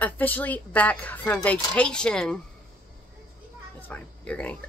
officially back from vacation. It's fine. You're going to.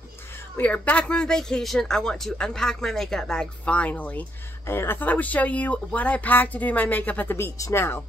We are back from vacation. I want to unpack my makeup bag finally. And I thought I would show you what I packed to do my makeup at the beach. Now,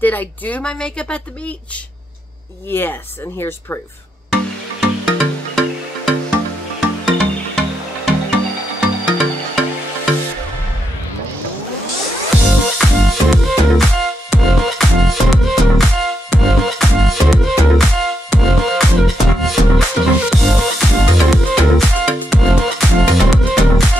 did I do my makeup at the beach? Yes, and here's proof.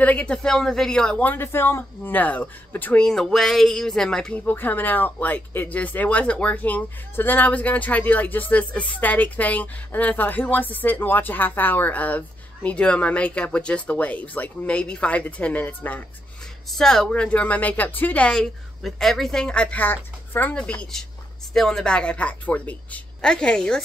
Did I get to film the video I wanted to film? No. Between the waves and my people coming out, like, it just, it wasn't working. So then I was going to try to do, like, just this aesthetic thing. And then I thought, who wants to sit and watch a half hour of me doing my makeup with just the waves? Like, maybe five to ten minutes max. So, we're going to do my makeup today with everything I packed from the beach still in the bag I packed for the beach. Okay, let's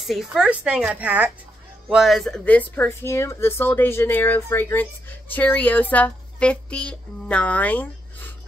see. First thing I packed was this perfume, the Sol de Janeiro fragrance Cheirosa 59.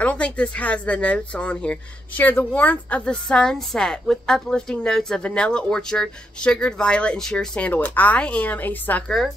I don't think this has the notes on here. Share the warmth of the sunset with uplifting notes of vanilla orchard, sugared violet, and sheer sandalwood. I am a sucker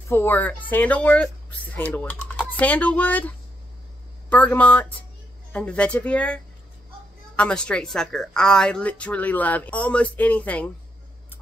for sandalwood, sandalwood, sandalwood, bergamot, and vetiver. I'm a straight sucker. I literally love almost anything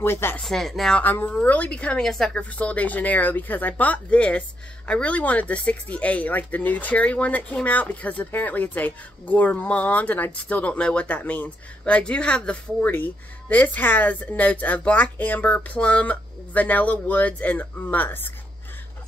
with that scent. Now, I'm really becoming a sucker for Sol de Janeiro because I bought this. I really wanted the 68, like the new cherry one that came out because apparently it's a gourmand and I still don't know what that means. But I do have the 40. This has notes of black amber, plum, vanilla woods, and musk.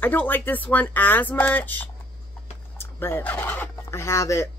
I don't like this one as much, but I have it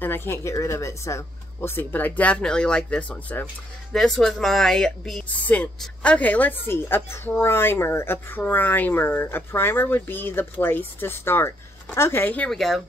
and I can't get rid of it, so we'll see. But I definitely like this one, so this was my beach scent. Okay, let's see. A primer, a primer. A primer would be the place to start. Okay, here we go.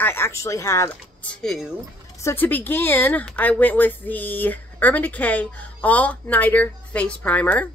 I actually have two. So to begin, I went with the Urban Decay All Nighter Face Primer.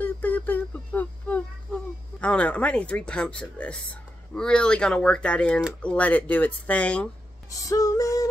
I don't know. I might need three pumps of this. Really gonna work that in, let it do its thing. So many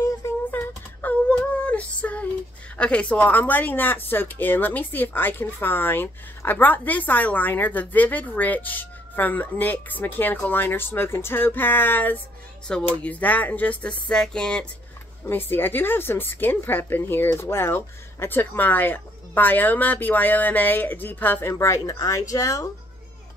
wanna say. Okay, so while I'm letting that soak in, let me see if I can find, I brought this eyeliner, the Vivid Rich from NYX Mechanical Liner Smoke and Topaz. So we'll use that in just a second. Let me see. I do have some skin prep in here as well. I took my Byoma, B-Y-O-M-A, Depuff and Brighten Eye Gel.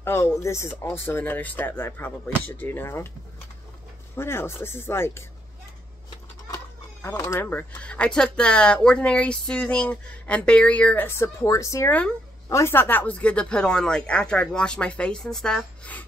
Oh, this is also another step that I probably should do now. What else? This is like I don't remember. I took the Ordinary Soothing and Barrier Support Serum. I always thought that was good to put on like after I'd washed my face and stuff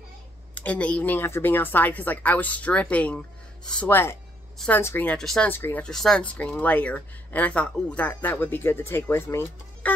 in the evening after being outside because like I was stripping sweat sunscreen after sunscreen after sunscreen layer and I thought ooh that that would be good to take with me. I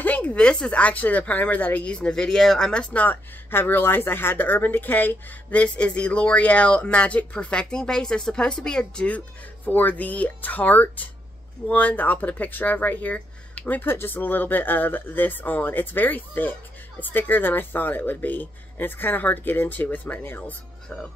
think this is actually the primer that I used in the video. I must not have realized I had the Urban Decay. This is the L'Oreal Magic Perfecting Base. It's supposed to be a dupe for the Tarte one that I'll put a picture of right here. Let me put just a little bit of this on. It's very thick. It's thicker than I thought it would be. And it's kind of hard to get into with my nails. So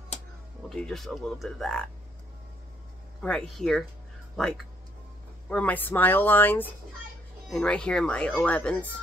we'll do just a little bit of that right here. Like where my smile lines and right here in my 11s.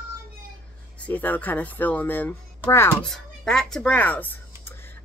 See if that'll kind of fill them in. Brows. Back to brows.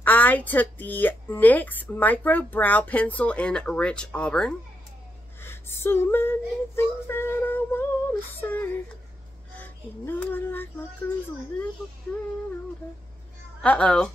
I took the NYX Micro Brow Pencil in Rich Auburn. So many things that I want to say. You know I like my girls a little bit older. Uh-oh.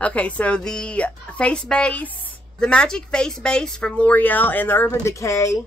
Okay, so the face base, the Magic Face Base from L'Oreal and the Urban Decay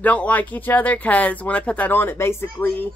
don't like each other because when I put that on, it basically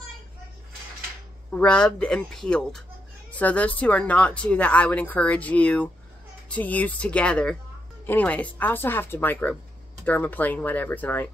rubbed and peeled. So those two are not two that I would encourage you to use together. Anyways, I also have to micro dermaplane whatever tonight.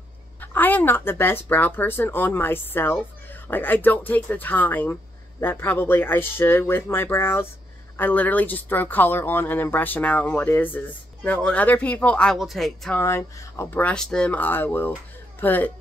I am not the best brow person on myself. Like, I don't take the time that probably I should with my brows. I literally just throw color on and then brush them out. And what is, is now on other people, I will take time. I'll brush them. I will put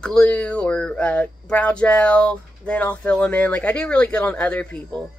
glue or uh, brow gel. Then I'll fill them in. Like I do really good on other people.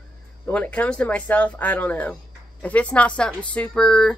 But when it comes to myself, I don't know. If it's not something super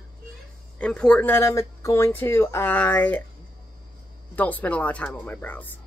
important that I'm going to, I don't spend a lot of time on my brows.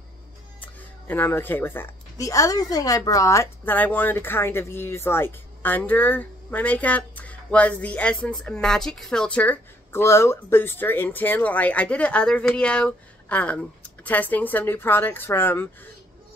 And I'm okay with that. The other thing I brought that I wanted to kind of use like under my makeup was the Essence Magic Filter Glow Booster in 10 Light. I did another video um, testing some new products from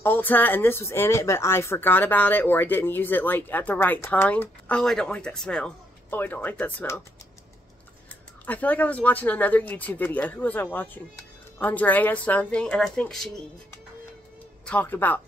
Ulta and this was in it, but I forgot about it or I didn't use it like at the right time. Oh, I don't like that smell. Oh, I don't like that smell. I feel like I was watching another YouTube video. Who was I watching? Andrea something, and I think she talked about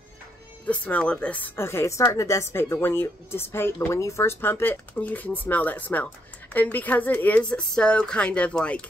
the smell of this. Okay, it's starting to dissipate, but when you dissipate, but when you first pump it, you can smell that smell. And because it is so kind of like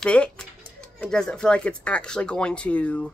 thick, it doesn't feel like it's actually going to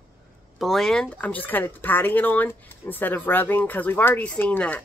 blend. I'm just kind of patting it on instead of rubbing because we've already seen that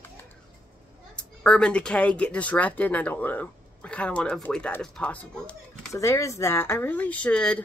Urban Decay get disrupted and I don't want to, I kind of want to avoid that if possible. So there is that. I really should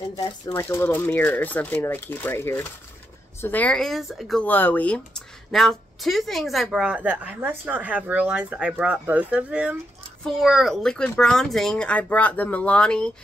invest in like a little mirror or something that I keep right here. So there is Glowy. Now, two things I brought that I must not have realized that I brought both of them. For liquid bronzing, I brought the Milani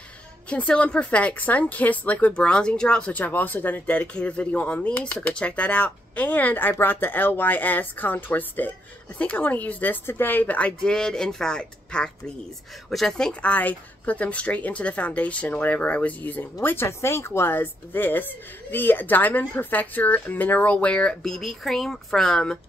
Conceal and Perfect Sun Kissed Liquid Bronzing Drops, which I've also done a dedicated video on these, so go check that out. And I brought the LYS Contour Stick. I think I want to use this today, but I did, in fact, pack these, which I think I put them straight into the foundation, whatever I was using, which I think was this, the Diamond Perfector Mineral Wear BB Cream from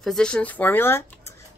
Physicians Formula.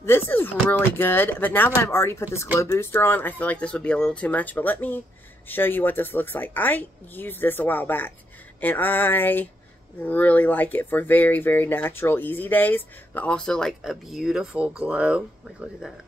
This is really good, but now that I've already put this glow booster on, I feel like this would be a little too much, but let me show you what this looks like. I used this a while back, and I really like it for very, very natural, easy days, but also like a beautiful glow. Like, look at that.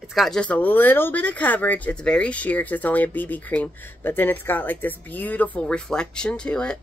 It's got just a little bit of coverage. It's very sheer because it's only a BB cream, but then it's got like this beautiful reflection to it.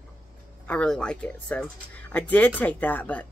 I really like it. So I did take that, but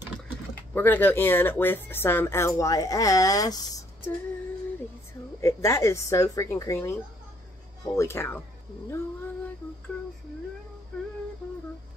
we're going to go in with some LYS. It, that is so freaking creamy. Holy cow.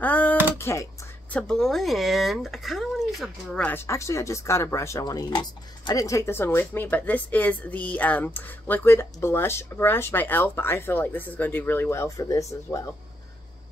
Okay. To blend, I kind of want to use a brush. Actually, I just got a brush I want to use. I didn't take this one with me, but this is the um, Liquid Blush Brush by e.l.f. But I feel like this is going to do really well for this as well.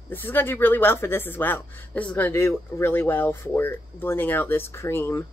This is going to do really well for this as well. This is going to do really well for blending out this cream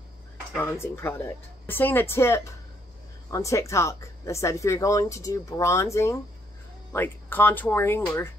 bronzing product. I've seen a tip on TikTok that said if you're going to do bronzing, like contouring or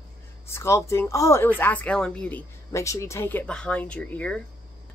sculpting, oh, it was Ask Ellen Beauty. Make sure you take it behind your ear.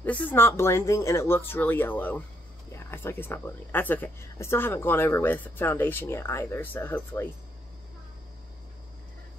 This is not blending and it looks really yellow. Yeah, I feel like it's not blending. That's okay. I still haven't gone over with foundation yet either, so hopefully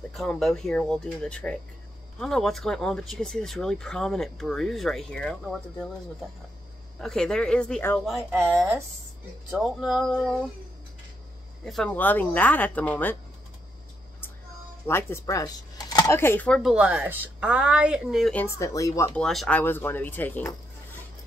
the combo here will do the trick. I don't know what's going on, but you can see this really prominent bruise right here. I don't know what the deal is with that. Okay, there is the LYS. Don't know if I'm loving that at the moment. Like this brush. Okay, for blush, I knew instantly what blush I was going to be taking.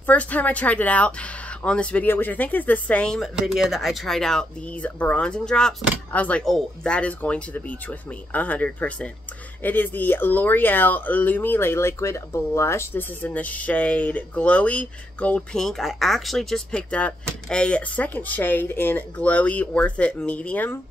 First time I tried it out, on this video, which I think is the same video that I tried out these bronzing drops. I was like, oh, that is going to the beach with me, 100%. It is the L'Oreal Lumi Le Liquid Blush. This is in the shade Glowy Gold Pink. I actually just picked up a second shade in Glowy Worth It Medium.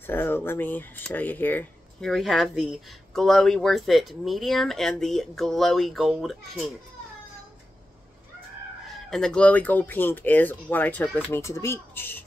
So let me show you here. Here we have the Glowy Worth It Medium and the Glowy Gold Pink. And the glowy gold pink is what I took with me to the beach.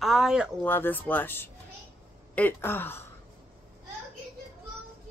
I love this blush. It, oh.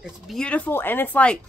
It's beautiful and it's like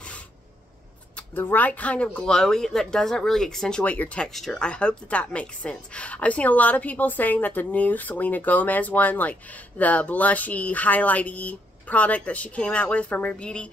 the right kind of glowy that doesn't really accentuate your texture. I hope that that makes sense. I've seen a lot of people saying that the new Selena Gomez one, like the blushy, highlighty product that she came out with from Rare Beauty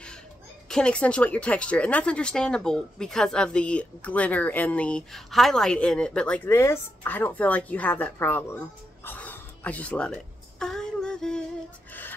can accentuate your texture. And that's understandable because of the glitter and the highlight in it. But like this, I don't feel like you have that problem. I just love it. I love it.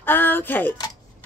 Okay.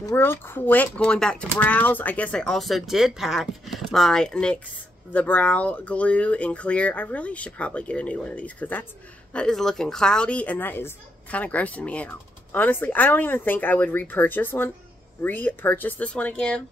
real quick, going back to brows, I guess I also did pack my NYX The Brow Glue in clear. I really should probably get a new one of these because that's that is looking cloudy and that is kind of grossing me out. Honestly, I don't even think I would repurchase one, repurchase this one again.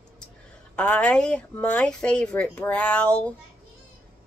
I, my favorite brow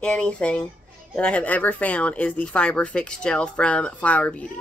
anything that I have ever found is the Fiber Fix Gel from Flower Beauty.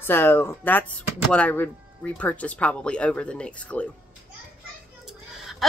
So that's what I would repurchase probably over the NYX glue.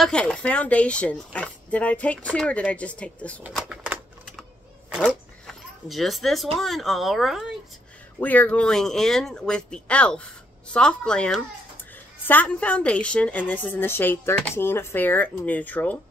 Okay, foundation. I, did I take two or did I just take this one? Oh, just this one. All right. We are going in with the e.l.f. Soft Glam Satin Foundation, and this is in the shade 13 Fair Neutral.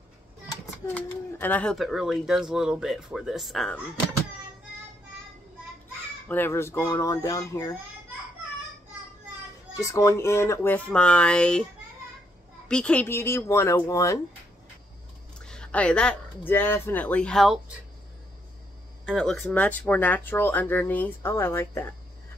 And I hope it really does a little bit for this, um, whatever's going on down here. Just going in with my BK Beauty 101. Okay, that definitely helped. And it looks much more natural underneath. Oh, I like that.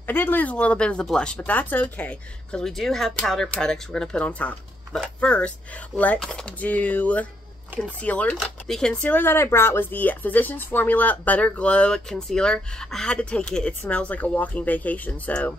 I did lose a little bit of the blush, but that's okay. Because we do have powder products we're going to put on top. But first, let's do concealer. The concealer that I brought was the Physicians Formula Butter Glow Concealer. I had to take it. It smells like a walking vacation, so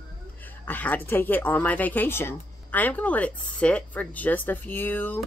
I had to take it on my vacation. I am going to let it sit for just a few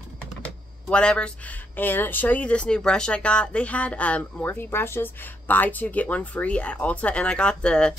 whatevers and show you this new brush I got. They had um, Morphe brushes, buy two, get one free at Ulta, and I got the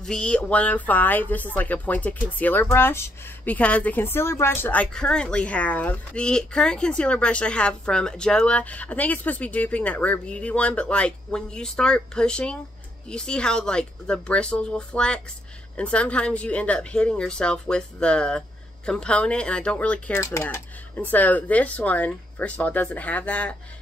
MV105. This is like a pointed concealer brush because the concealer brush that I currently have, the current concealer brush I have from Joa, I think it's supposed to be duping that Rare Beauty one, but like when you start pushing, you see how like the bristles will flex and sometimes you end up hitting yourself with the component and I don't really care for that. And so this one, first of all, doesn't have that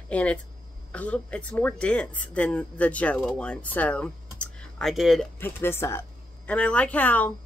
and it's a little, it's more dense than the Joa one. So I did pick this up. And I like how,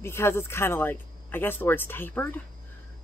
because it's kind of like, I guess the word's tapered,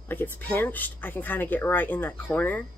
like it's pinched, I can kind of get right in that corner.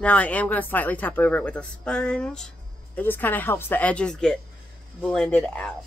Now I am going to slightly tap over it with a sponge. It just kind of helps the edges get blended out.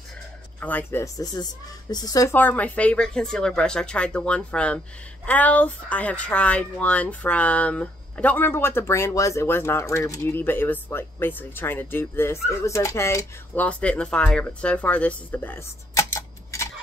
I like this. This is this is so far my favorite concealer brush. I've tried the one from e.l.f. I have tried one from I don't remember what the brand was. It was not Rare Beauty, but it was like basically trying to dupe this. It was okay. Lost it in the fire, but so far this is the best.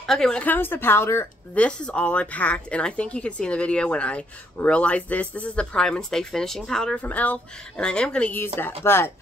Okay, when it comes to powder, this is all I packed, and I think you can see in the video when I realized this. This is the Prime and Stay Finishing Powder from e.l.f., and I am going to use that, but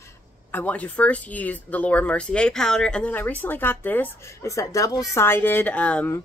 I want to first use the Laura Mercier powder. And then I recently got this. It's that double-sided um,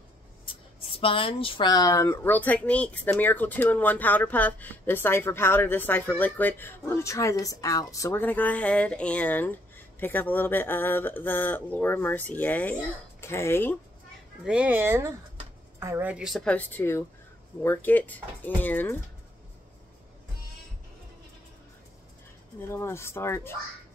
sponge from Real Techniques, the Miracle 2-in-1 Powder Puff. This side for powder, this side for liquid. I'm going to try this out. So we're going to go ahead and pick up a little bit of the Laura Mercier. Okay. Then I read you're supposed to work it in. And then I'm going to start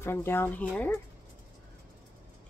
from down here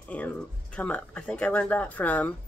and come up. I think I learned that from,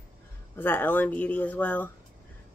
was that Ellen Beauty as well?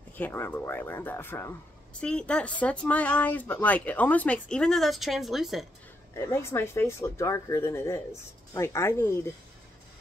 I can't remember where I learned that from. See, that sets my eyes, but like, it almost makes, even though that's translucent, it makes my face look darker than it is. Like, I need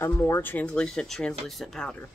a more translucent, translucent powder.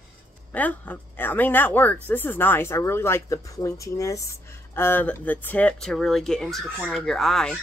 Well, I, I mean, that works. This is nice. I really like the pointiness of the tip to really get into the corner of your eye.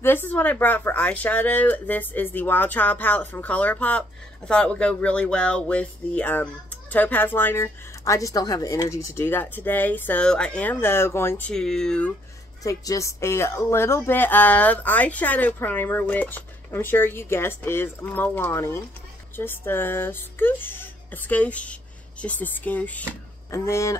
This is what I brought for eyeshadow. This is the Wild Child palette from Colourpop. I thought it would go really well with the um, Topaz liner. I just don't have the energy to do that today. So I am, though, going to take just a little bit of eyeshadow primer, which I'm sure you guessed is Milani. Just a scoosh, a scoosh, just a scoosh. And then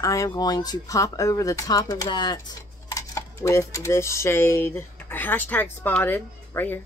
I am going to pop over the top of that with this shade hashtag spotted right here.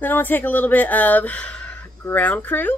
Then I'm going to take a little bit of Ground Crew.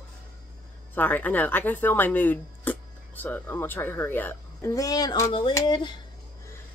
Sorry, I know. I can feel my mood. So I'm going to try to hurry up. And then on the lid,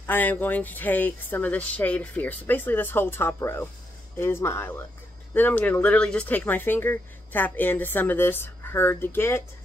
I am going to take some of this shade Fierce. So basically this whole top row is my eye look. Then I'm going to literally just take my finger, tap into some of this Hard to Get.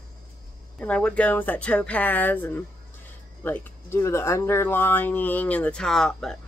And I would go in with that topaz and like do the underlining and the top, but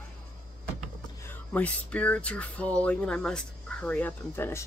my spirits are falling and I must hurry up and finish.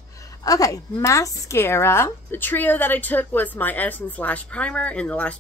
Okay, mascara. The trio that I took was my Essence Lash Primer in the Lash,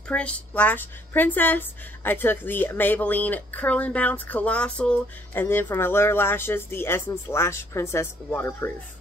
Lash Princess. I took the Maybelline Curl and Bounce Colossal. And then for my lower lashes, the Essence Lash Princess Waterproof.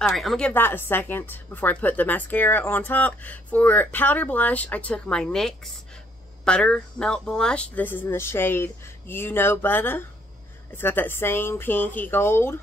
Alright, I'm going to give that a second before I put the mascara on top. For powder blush, I took my NYX Butter Melt Blush. This is in the shade You Know Butter. It's got that same pinky gold.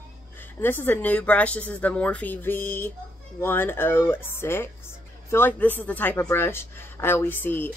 This is a new brush. This is the Morphe V106. I feel like this is the type of brush I always see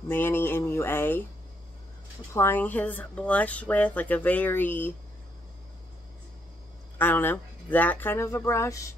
Manny MUA applying his blush with. Like a very, I don't know, that kind of a brush.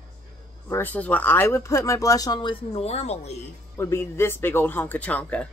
Versus what I would put my blush on with normally would be this big old honka chonka.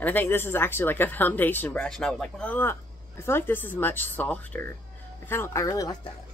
And I think this is actually like a foundation brush. And I would like, blah, blah. I feel like this is much softer. I kind of, I really like that.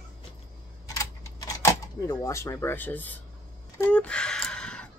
I need to wash my brushes. Boop.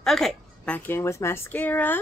Okay, back in with mascara.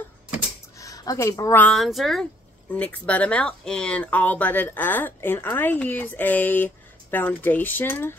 Okay, bronzer, NYX Buttermelt and All Butted Up. And I use a foundation,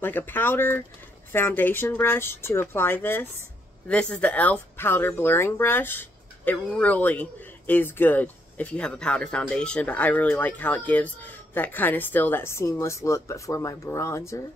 like a powder foundation brush to apply this. This is the e.l.f. powder blurring brush. It really is good if you have a powder foundation, but I really like how it gives that kind of still that seamless look, but for my bronzer.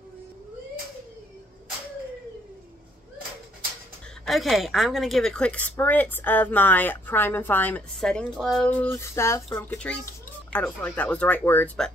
Okay, I'm going to give a quick spritz of my Prime and Fine Setting Glow stuff from Catrice. I don't feel like that was the right words, but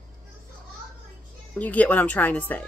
you get what I'm trying to say.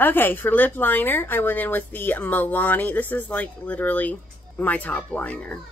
Okay, for lip liner, I went in with the Milani. This is like literally my top liner.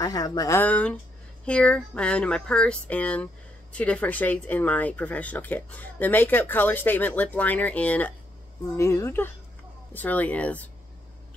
I have my own here, my own in my purse, and two different shades in my professional kit. The Makeup Color Statement Lip Liner in Nude. This really is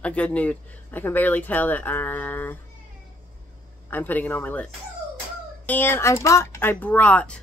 a good nude. I can barely tell that uh, I'm putting it on my lips. And I bought, I brought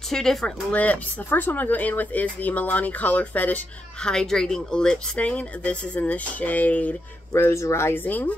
two different lips. The first one to go in with is the Milani Color Fetish Hydrating Lip Stain. This is in the shade Rose Rising.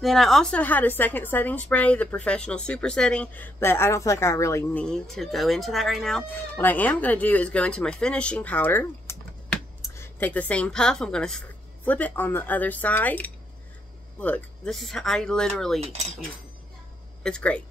Then I also had a second setting spray, the Professional Super Setting, but I don't feel like I really need to go into that right now. What I am going to do is go into my finishing powder. Take the same puff. I'm going to flip it on the other side. Look, this is how I literally, it's great.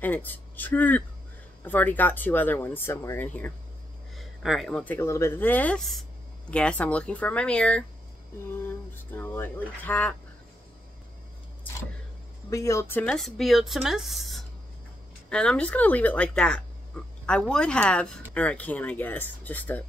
And it's cheap. I've already got two other ones somewhere in here. All right, I'm to take a little bit of this. Guess I'm looking for my mirror. Mm, and I'm just to lightly tap. Beautimus, Beautimus. And I'm just to leave it like that. I would have, or I can, I guess, just to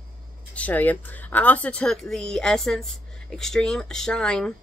show you. I also took the Essence Extreme Shine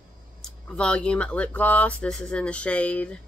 Volume Lip Gloss. This is in the shade,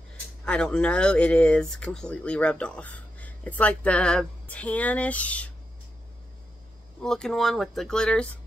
I don't know, it is completely rubbed off. It's like the tannish looking one with the glitters.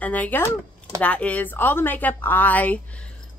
And there you go. That is all the makeup I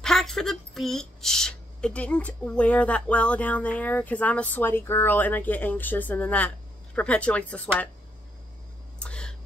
packed for the beach. It didn't wear that well down there because I'm a sweaty girl and I get anxious and then that perpetuates the sweat.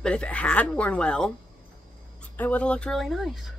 But if it had worn well, it would have looked really nice.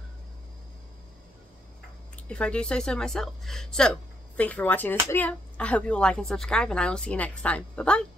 If I do say so myself. So, thank you for watching this video. I hope you will like and subscribe and I will see you next time. Bye-bye.